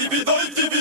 Здоровенькі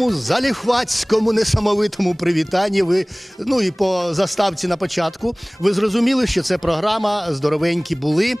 цьому такому заліхватському несамовитому привітанні ви, ну і по заставці на початку, ви зрозуміли, що це програма Здоровенькі були.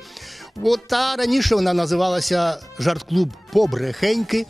От та раніше вона називалася Жарт-клуб Побрехеньки.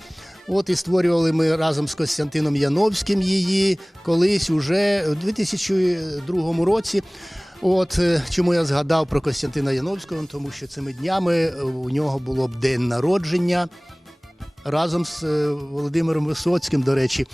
От і створювали ми разом з Костянтином Яновським її колись уже у 2002 році. От е, чому я згадав про Костянтина Яновського, тому що цими днями у нього було б день народження разом з е, Володимиром Висоцьким, до речі.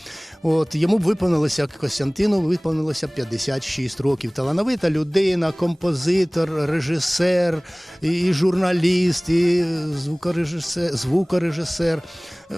От йому б виповнилося Костянтину, виповнилося 56 років. Талановита людина, композитор, режисер, і, журналіст, і звукорежисер, звукорежисер, е,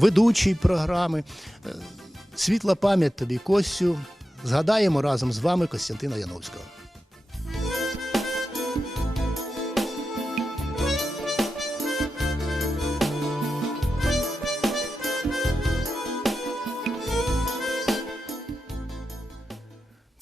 ведучий програми. Е, Світла пам'ять тобі, Костю. Згадаємо разом з вами Костянтина Яновського.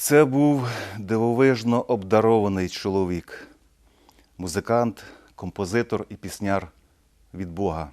Це був дивовижно обдарований чоловік, музикант, композитор і пісняр від Бога.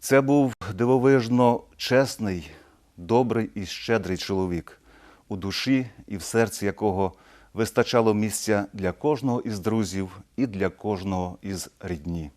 Це був дивовижно чесний, добрий і щедрий чоловік, у душі і в серці якого вистачало місця для кожного із друзів і для кожного із рідні.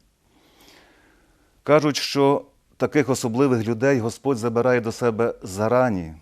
Кажуть, що таких особливих людей Господь забирає до себе зарані.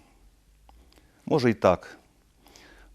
Може й так,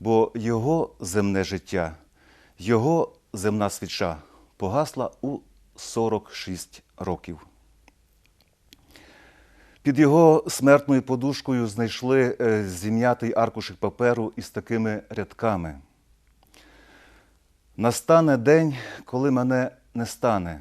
бо його земне життя, його земна свіча погасла у 46 років. Під його смертною подушкою знайшли е, зім'ятий аркушик паперу із такими рядками. Настане день, коли мене не стане.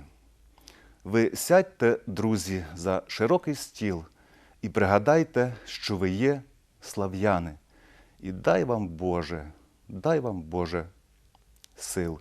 Ви сядьте, друзі, за широкий стіл і пригадайте, що ви є слав'яни. І дай вам Боже, дай вам Боже сил.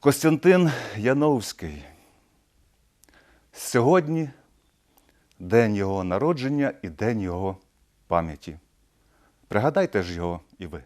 Костянтин Яновський. Сьогодні день його народження і день його пам'яті. Пригадайте ж його і ви.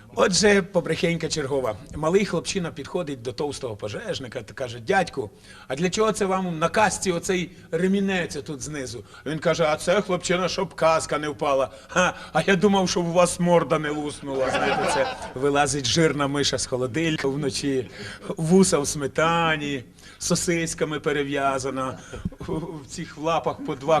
Отже, побрехенька чергова. Малий хлопчина підходить до товстого пожежника та каже: дядьку, а для чого це вам на касці оцей ремінець тут знизу? Він каже: А це хлопчина, щоб каска не впала. Ха, а я думав, щоб у вас морда не луснула. Знаєте, це вилазить жирна миша з холодильника вночі, вуса в сметані, сосисками перев'язана, в цих лапах по два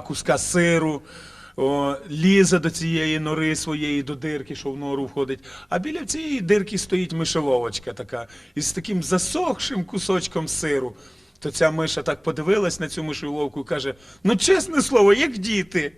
куска сиру. О, лізе до цієї нори своєї, до дирки, що в нору входить. А біля цієї дирки стоїть мишеловочка така із таким засохшим кусочком сиру. То ця миша так подивилась на цю мишеловку і каже: ну, чесне слово, як діти.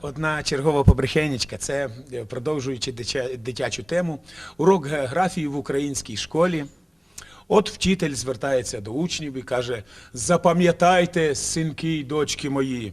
Одна чергова побрехенечка. Це е, продовжуючи дитячу тему. Урок географії в українській школі. От вчитель звертається до учнів і каже: Запам'ятайте, синки й дочки мої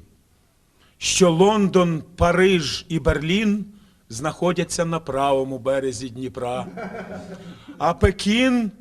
що Лондон, Париж і Берлін знаходяться на правому березі Дніпра, а Пекін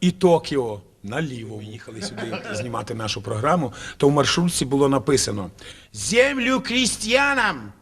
і Токіо на лівому. Їхали сюди знімати нашу програму, то в маршрутці було написано: Землю крістіянам,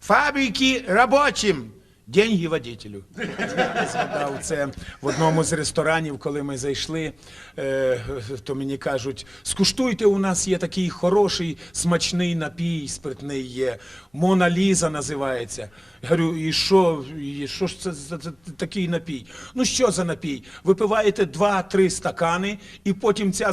фабрики робочим. Деньги водителю. Я згадав це в одному з ресторанів, коли ми зайшли, е, то мені кажуть, скуштуйте, у нас є такий хороший смачний напій, спиртний є. Мона Ліза називається. Я говорю, і що, і що ж це за такий напій? Ну що за напій? Випиваєте два-три стакани, і потім ця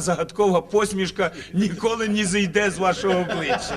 загадкова посмішка ніколи не зійде з вашого обличчя.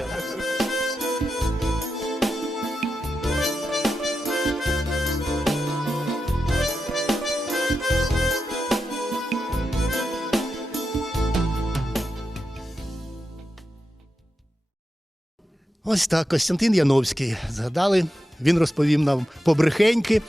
Ось так, Костянтин Яновський. Згадали Він розповів нам побрехеньки,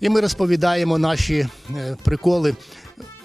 і ми розповідаємо наші е, приколи.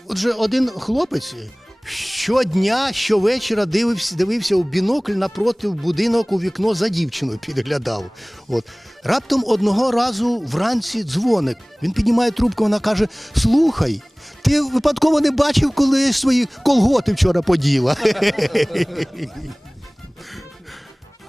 Отже, один хлопець щодня, щовечора дивився, дивився у бінокль напроти будинок у вікно за дівчиною підглядав. От. Раптом одного разу вранці дзвоник. Він піднімає трубку, вона каже: Слухай, ти випадково не бачив, коли свої колготи вчора поділа.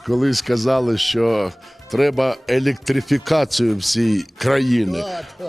Коли сказали, що треба електрифікацію всієї країни,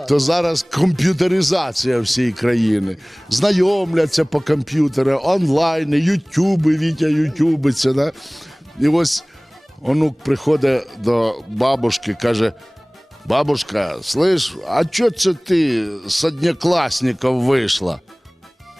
то зараз комп'ютеризація всієї країни. Знайомляться по комп'ютеру, онлайн, ютюби, Вітя ютюбиться. Да? І ось онук приходить до бабушки, каже. Бабушка, слышь, а чё це ти з одноклассников вийшла?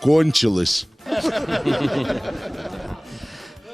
Кончилось.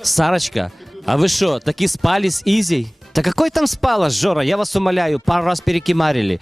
Сарочка, а вы что, таки спали с Изей? Да какой там спала, Жора, я вас умоляю, пару раз перекимарили.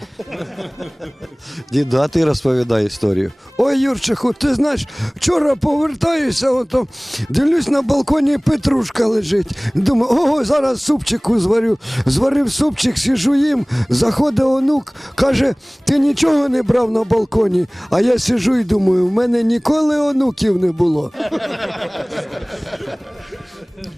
Діду, а ти розповідай історію. Ой, Юрчику, ти знаєш, вчора повертаюся, ото, дивлюсь на балконі Петрушка лежить. Думаю, ого, зараз супчику зварю. Зварив супчик, сижу їм, заходить онук, каже, ти нічого не брав на балконі. А я сижу і думаю, в мене ніколи онуків не було.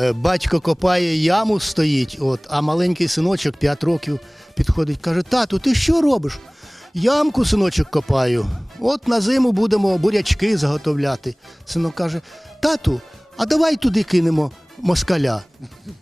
Е, Батько копає яму, стоїть, от, а маленький синочок 5 років підходить, каже: Тату, ти що робиш? Ямку, синочок, копаю. От на зиму будемо бурячки заготовляти. Синок каже: Тату, а давай туди кинемо москаля.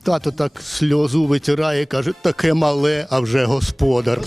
Тато так сльозу витирає, каже, таке мале, а вже господар.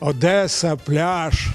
Одеса, пляж.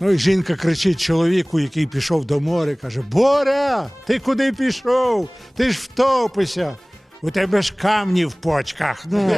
Ну і жінка кричить чоловіку, який пішов до моря, каже: Боря, ти куди пішов? Ти ж втопися. У тебе ж камні в почках. Ну.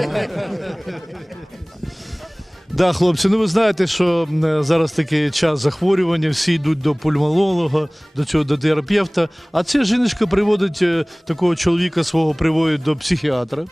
Да, хлопці, ну ви знаєте, що е, зараз такий час захворювання, всі йдуть до пульмонолога, до цього до терапевта. А ця жіночка приводить е, такого чоловіка свого приводить до психіатра.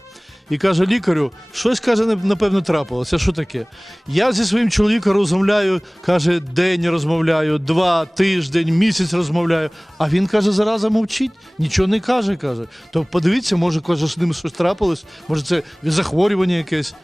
І каже лікарю, щось каже, напевно, трапилося. Що таке? Я зі своїм чоловіком розмовляю, каже, день розмовляю, два, тиждень, місяць розмовляю. А він каже, зараза мовчить, нічого не каже. каже. То подивіться, може, каже, з ним щось трапилось, може, це захворювання якесь.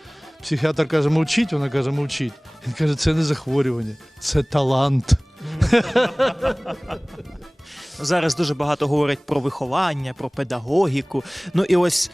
Психіатр каже, мовчіть, вона каже, мовчіть. Він каже, це не захворювання, це талант. Зараз дуже багато говорять про виховання, про педагогіку. Ну і ось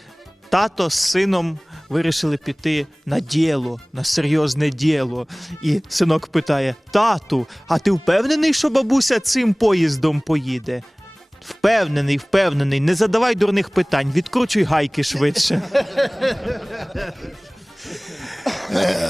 тато з сином вирішили піти на діло, на серйозне діло. І синок питає: Тату, а ти впевнений, що бабуся цим поїздом поїде? Впевнений, впевнений, не задавай дурних питань, відкручуй гайки швидше.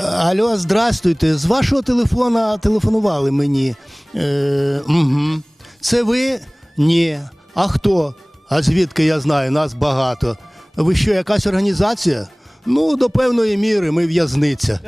Алло, здрастуйте. З вашого телефона телефонували мені. Е, угу. Це ви? Ні. А хто? А звідки я знаю? Нас багато. Ви що, якась організація? Ну, до певної міри ми в'язниця.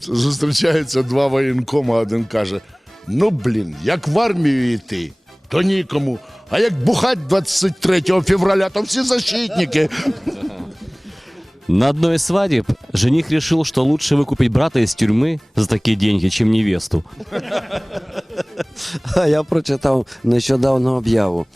Зустрічаються два воєнкома, один каже: ну блін, як в армію йти, то нікому. А як бухать 23 февраля, то всі защитники. На одной из свадеб жених решил, что лучше выкупить брата из тюрьмы за такие деньги, чем невесту. А я прочитав нещодавно об'яву.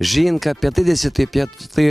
Жінка 55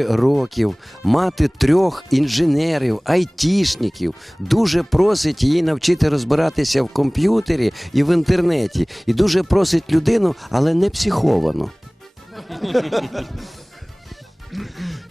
років, мати трьох інженерів, айтішників, дуже просить її навчити розбиратися в комп'ютері і в інтернеті. І дуже просить людину, але не психовану.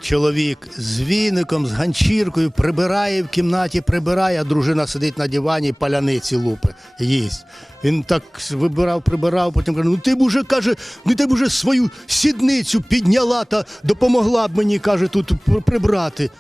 Чоловік з віником, з ганчіркою прибирає в кімнаті, прибирає, а дружина сидить на дивані, паляниці лупи, їсть. Він так вибирав, прибирав, потім каже: ну ти б уже каже, ну ти б уже свою сідницю підняла та допомогла б мені, каже, тут прибрати.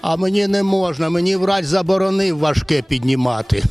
А мені не можна, мені врач заборонив важке піднімати.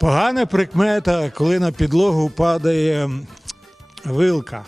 Погана прикмета, коли на підлогу падає вилка.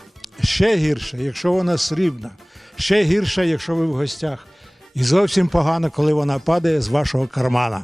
Ще гірше, якщо вона срібна. Ще гірше, якщо ви в гостях. І зовсім погано, коли вона падає з вашого кармана.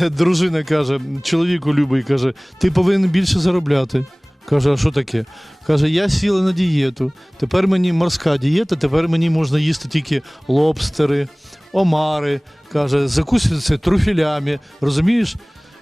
Дружина каже, чоловіку любий, каже, ти повинен більше заробляти. Каже, а що таке? Каже, я сіла на дієту. Тепер мені морська дієта, тепер мені можна їсти тільки лобстери, омари. Каже, закусити це труфілями. Розумієш?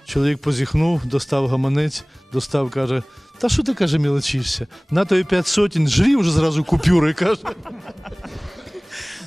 Чоловік позіхнув, достав гаманець, достав, каже: Та що ти каже, мілочишся? На тобі п'ять сотень, жрі вже зразу купюри, каже.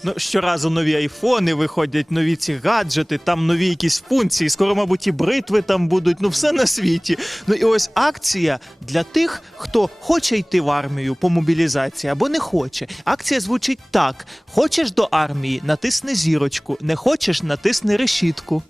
Ну, щоразу нові айфони виходять, нові ці гаджети, там нові якісь функції, скоро, мабуть, і бритви там будуть, ну все на світі. Ну і ось акція для тих, хто хоче йти в армію по мобілізації або не хоче. Акція звучить так: хочеш до армії, натисни зірочку, не хочеш, натисни решітку.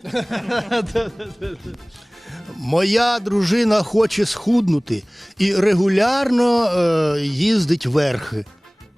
Моя дружина хоче схуднути і регулярно е, їздить верхи.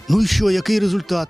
Ну і що, який результат?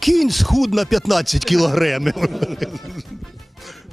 Кінь схуд на 15 кілограмів.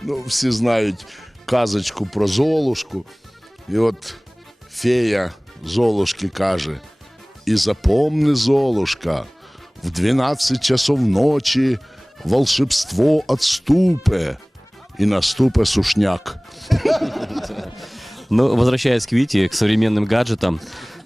Ну, всі знають казочку про Золушку. І от фея Золушки каже: І запомни, Золушка, в 12 часов ночі волшебство отступе, и наступе сушняк. Ну, возвращаясь к Вите, к современным гаджетам,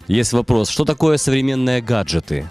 есть вопрос, что такое современные гаджеты?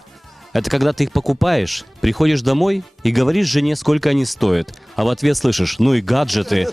Это когда ты их покупаешь, приходишь домой и говоришь жене, сколько они стоят, а в ответ слышишь, ну и гаджеты.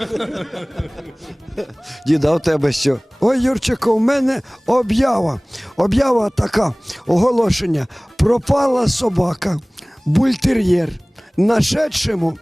Діда, у тебе що? Ой, Юрчику, у мене об'ява. Об'ява така, оголошення. Пропала собака, бультер'єр. Нашедшему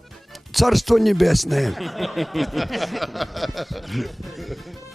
царство небесне.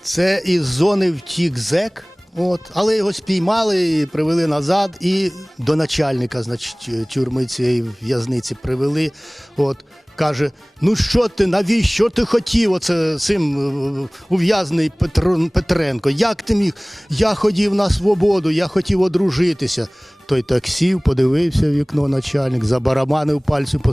Це із зони втік зек. От, але його спіймали і привели назад, і до начальника, значить, тюрми цієї в'язниці привели. От, каже: ну що ти, навіщо ти хотів оце цим е, ув'язний Петро, Петренко? Як ти міг? Я хотів на свободу, я хотів одружитися. Той так сів, подивився в вікно начальник, забараманив пальцем по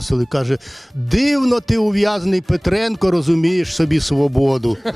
селі, каже: дивно ти ув'язний Петренко, розумієш собі свободу.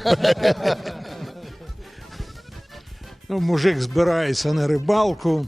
Ну, мужик збирається на рибалку,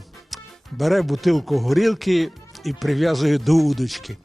бере бутилку горілки і прив'язує до удочки.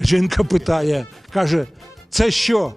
Жінка питає, каже: це що?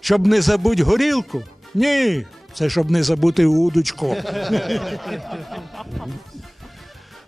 Щоб не забути горілку? Ні, це щоб не забути удочку.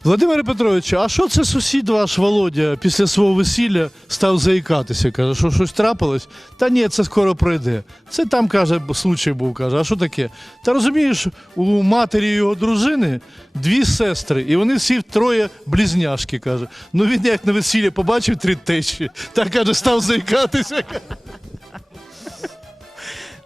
Владимире Петровичу, а що це сусід ваш Володя після свого весілля став заїкатися? Каже, що щось трапилось? Та ні, це скоро пройде. Це там, каже, случай був, каже, а що таке? Та розумієш, у матері його дружини дві сестри, і вони всі троє близняшки, каже. Ну він як на весілля побачив три тещі, так каже, став заїкатися.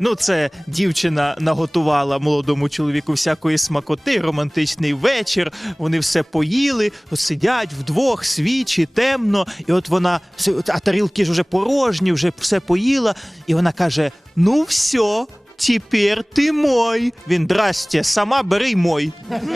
Ну, це дівчина наготувала молодому чоловіку всякої смакоти, романтичний вечір. Вони все поїли, сидять вдвох, свічі, темно. І от вона а тарілки ж вже порожні, вже все поїла. І вона каже: Ну, все, тепер ти мой. Він здрасте, сама бери мой.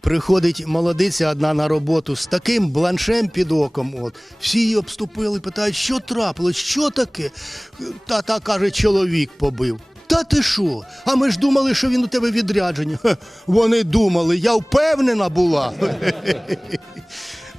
Приходить молодиця одна на роботу з таким бланшем під оком. От. Всі її обступили, питають, що трапилось, що таке? Та та каже, чоловік побив. Та ти що? А ми ж думали, що він у тебе відряджені. Вони думали, я впевнена була.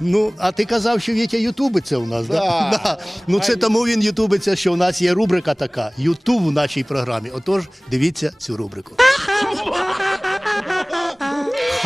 Ну, а ти казав, що Вітя ютубиться у нас, да? Да. Ну це тому він ютубиться, що у нас є рубрика така Ютуб в нашій програмі. Отож, дивіться цю рубрику.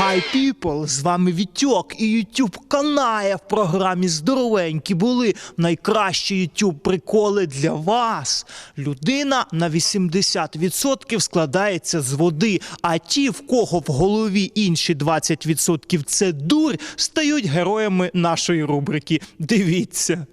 Hi people, з вами Вітьок і YouTube канає в програмі Здоровенькі були найкращі YouTube приколи для вас. Людина на 80% складається з води, а ті, в кого в голові інші 20% це дурь, стають героями нашої рубрики. Дивіться.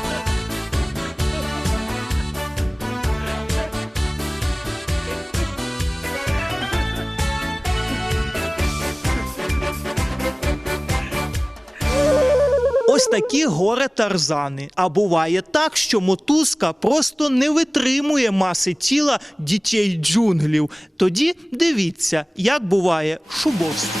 Такі горе тарзани. А буває так, що мотузка просто не витримує маси тіла дітей джунглів. Тоді дивіться, як буває шубовство.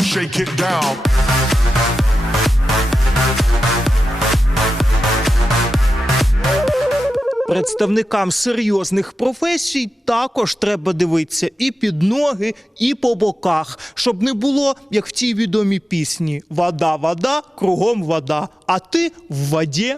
Shake it down. Представникам серйозних професій також треба дивитися і під ноги, і по боках, щоб не було, як в тій відомій пісні: вода, вода, кругом вода, а ти в воді.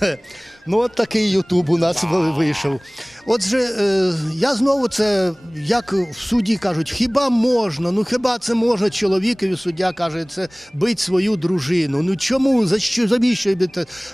Ну, от такий Ютуб у нас ви- вийшов. Отже, е, я знову це, як в суді кажуть, хіба можна? Ну хіба це можна чоловікові? Суддя каже, це бить свою дружину. Ну чому? За що завіщо?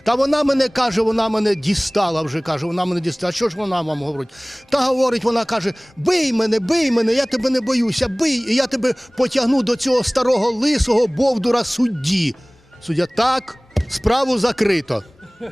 Та вона мене каже, вона мене дістала вже каже, вона мене дістала. Що ж вона вам говорить? Та говорить, вона каже: бий мене, бий мене, я тебе не боюся, бий, і я тебе потягну до цього старого лисого бовдура судді. Суддя, так, справу закрито.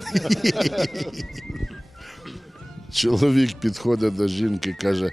Чоловік підходить до жінки і каже: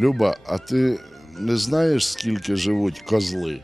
Люба, а ти не знаєш, скільки живуть козли?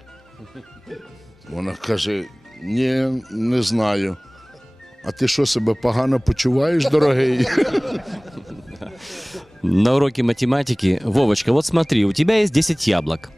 Вона каже: Ні, не знаю. А ти що себе погано почуваєш, дорогий? На уроке математики, Вовочка, вот смотри, у тебя есть 10 яблок.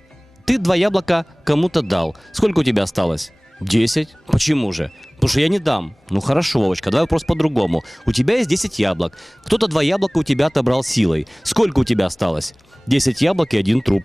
Ты два яблока кому-то дал. Сколько у тебя осталось? 10. Почему же? Потому что я не дам. Ну хорошо, Вовочка, давай вопрос по-другому. У тебя есть 10 яблок. Кто-то два яблока у тебя отобрал силой. Сколько у тебя осталось? 10 яблок и один труп.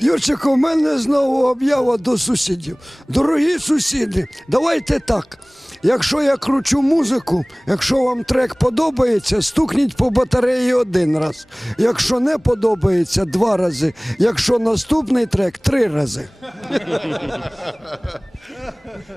Юрчик, у мене знову об'ява до сусідів. Дорогі сусіди, давайте так. Якщо я кручу музику, якщо вам трек подобається, стукніть по батареї один раз. Якщо не подобається, два рази. Якщо наступний трек три рази.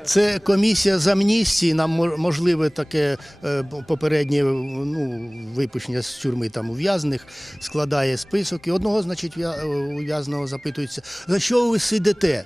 Це комісія з амністії. Нам мо- можливе таке е, попереднє ну, випущення з тюрми там ув'язаних, складає список. І одного, значить, е, запитується, за що ви сидите?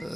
Е,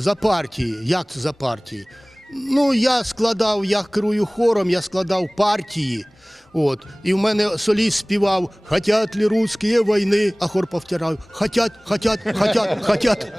За партії. Як за партії? Ну, я складав, я керую хором, я складав партії. От. І в мене соліст співав «Хотят ли русские війни, а хор повторяв «Хотят, хотят, хотят, хотят».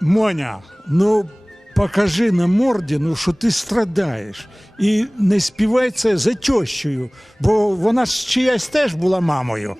Моня, ну покажи на морді, ну що ти страдаєш. І не співай це за тещою, бо вона ж чиясь теж була мамою.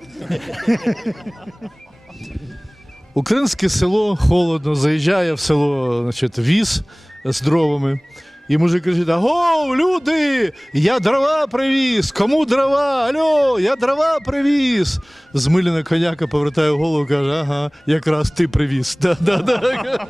Українське село холодно, заїжджає в село значить, віз з дровами. І мужик кричить: Аго, люди! Я дрова привіз! Кому дрова? Алло, я дрова привіз! Змилена коняка повертає голову каже, ага, якраз ти привіз. Да-да-да.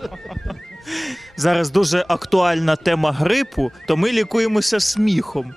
Зараз дуже актуальна тема грипу, то ми лікуємося сміхом.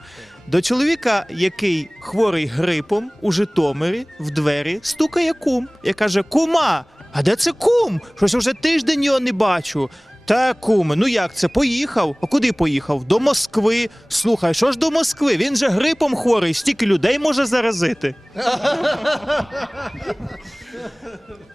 До чоловіка, який хворий грипом у Житомирі в двері, стукає кум і каже: Кума, а де це кум? Щось уже тиждень його не бачу. Та куме, ну як це? Поїхав? А куди поїхав? До Москви. Слухай, що ж до Москви? Він же грипом хворий, стільки людей може заразити.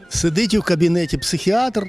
Сидить у кабінеті психіатр.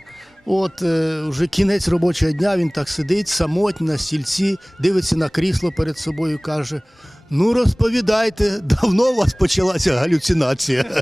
От е, вже кінець робочого дня він так сидить, самотньо на стільці, дивиться на крісло перед собою каже: Ну, розповідайте, давно у вас почалася галюцинація.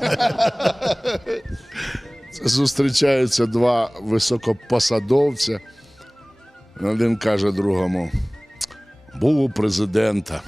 Зустрічаються два високопосадовця. Один каже другому: був у президента.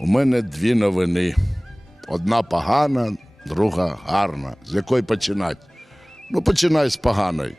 У мене дві новини. Одна погана, друга гарна. З якої починати? Ну, починай з поганої.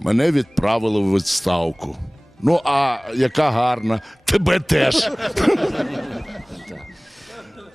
Мене відправили в відставку. Ну, а яка гарна, тебе теж.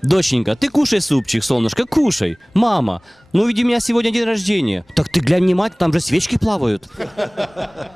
Доченька, ты кушай супчик, солнышко, кушай. Мама, ну ведь у меня сегодня день рождения. Так ты глянь внимательно, там же свечки плавают.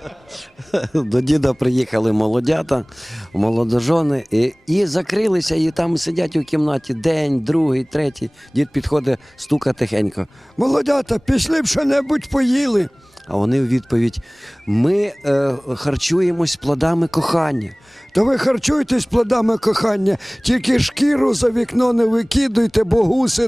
До діда приїхали молодята, молодожони, і, і закрилися, і там сидять у кімнаті день, другий, третій. Дід підходить, стука тихенько. Молодята, пішли б що-небудь поїли. А вони у відповідь: ми е, харчуємось плодами кохання. Та ви харчуєтесь плодами кохання, тільки шкіру за вікно вікно не викидуйте, бо гуси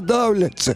давляться.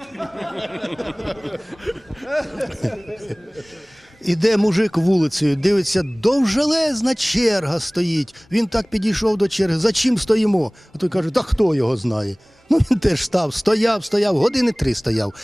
Іде мужик вулицею, дивиться, довжелезна черга стоїть. Він так підійшов до черги. За чим стоїмо? А той каже, та хто його знає? Ну він теж став, стояв, стояв, години три стояв.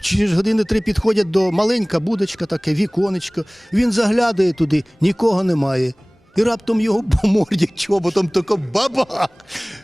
Через години три підходять до маленька будочка, таке віконечко. Він заглядає туди, нікого немає. І раптом його по морді чоботом тако бабах.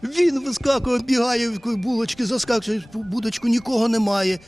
Він вискакує, бігає в булочки, заскакує в будочку, нікого немає.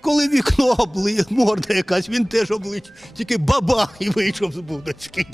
Коли вікно обли, морда якась, він теж облич, тільки бабах і вийшов з будочки.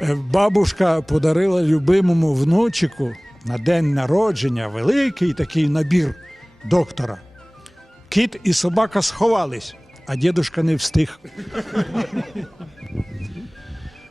Е, Бабушка подарила любимому внучику на день народження великий такий набір доктора. Кіт і собака сховались, а дідушка не встиг.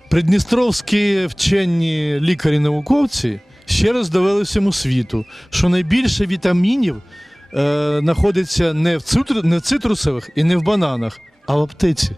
Придністровські вчені лікарі-науковці ще раз довели всьому світу, що найбільше вітамінів е, знаходиться не в, цитру, не в цитрусових і не в бананах, а в аптеці.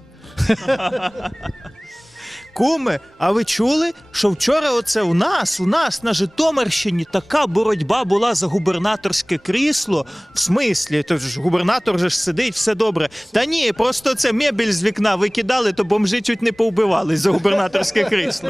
Куме, а ви чули, що вчора оце у нас, у нас на Житомирщині така боротьба була за губернаторське крісло? В смислі, то ж губернатор же ж сидить, все добре. Та ні, просто це мебель з вікна викидали, то бомжи чуть не повбивались за губернаторське крісло.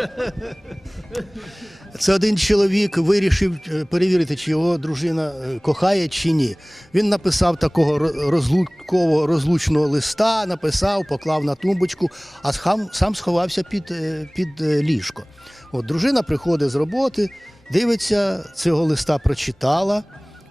Це один чоловік вирішив е, перевірити, чи його дружина е, кохає чи ні. Він написав такого ро- розлуково розлучного листа, написав, поклав на тумбочку, а сам, сховався під, е, під ліжко. От дружина приходить з роботи, дивиться, цього листа прочитала,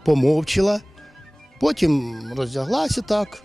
помовчала, потім роздяглася так.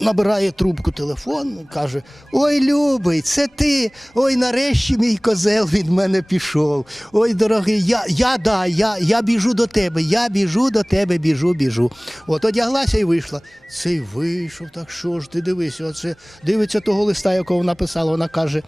Набирає трубку телефон, каже: Ой, любий, це ти. Ой, нарешті мій козел від мене пішов. Ой, дорогий, я, я да, я, я біжу до тебе, я біжу до тебе, біжу, біжу. От одяглася і вийшла. Цей вийшов, так що ж ти дивись, оце дивиться того листа, якого написала. Вона каже: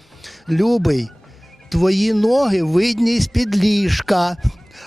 Любий, твої ноги видні з-під ліжка.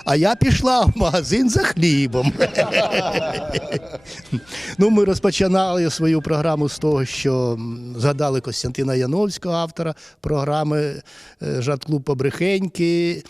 А я пішла в магазин за хлібом. ну, ми розпочинали свою програму з того, що згадали Костянтина Яновського, автора програми е, Жарт-клуб Побрехеньки.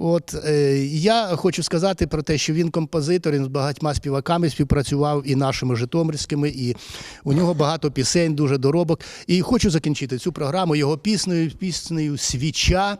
От е, я хочу сказати про те, що він композитор, він з багатьма співаками співпрацював і нашими житомирськими, і у нього багато пісень, дуже доробок. І хочу закінчити цю програму його піснею, піснею Свіча.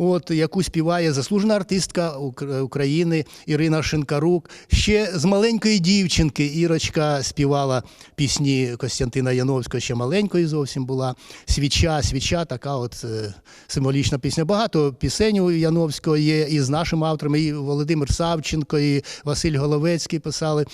От яку співає заслужена артистка України Ірина Шинкарук. Ще з маленької дівчинки Ірочка співала пісні Костянтина Яновського, ще маленькою зовсім була. Свіча, свіча, така от е, символічна пісня. Багато пісень у Яновського є і з нашими авторами, і Володимир Савченко, і Василь Головецький писали.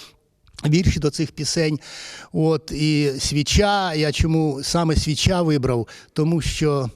Вірші до цих пісень. От і свіча. Я чому саме свіча вибрав? Тому що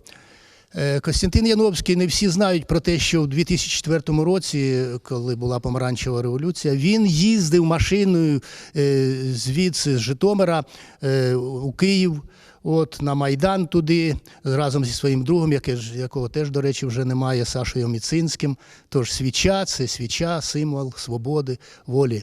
Костянтин Яновський не всі знають про те, що в 2004 році, коли була помаранчева революція, він їздив машиною е, звідси з Житомира е, у Київ. От на Майдан туди разом зі своїм другом, якого теж, до речі, вже немає, Сашою Міцинським. Тож свіча це свіча, символ свободи, волі.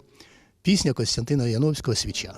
Пісня Костянтина Яновського Свіча.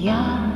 Я,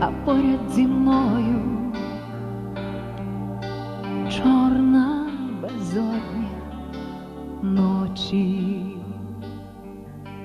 а поряд зі мною чорна безодня ночі.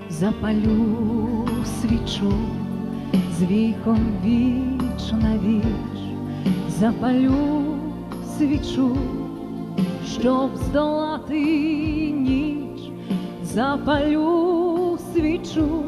Запалю свічу з віком віч на віч, запалю свічу, щоб здолати ніч, запалю свічу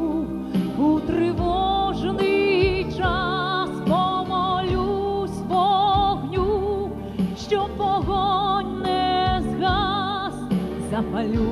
запалю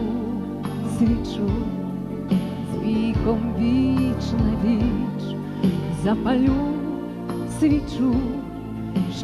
свічу з віком віч на віч, запалю свічу,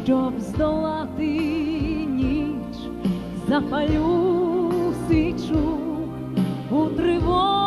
щоб здолати ніч, запалю свічу у тривожний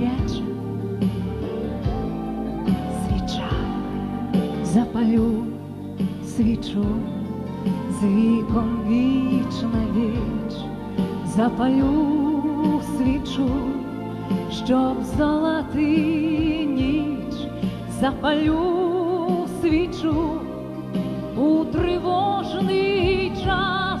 у тривожний час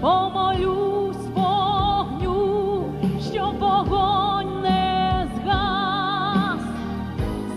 помолюсь вогню, щоб вогонь не згас,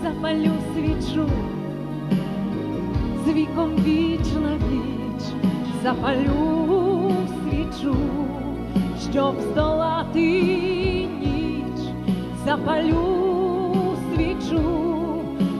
запалю свічу з віком віч на віч, запалю свічу, щоб здолати ніч, запалю свічу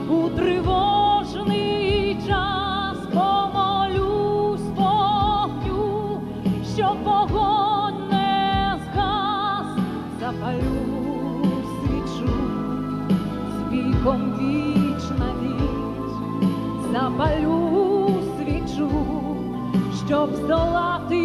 у тривожний запалю свічу, щоб здолати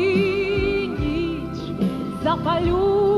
ніч, запалю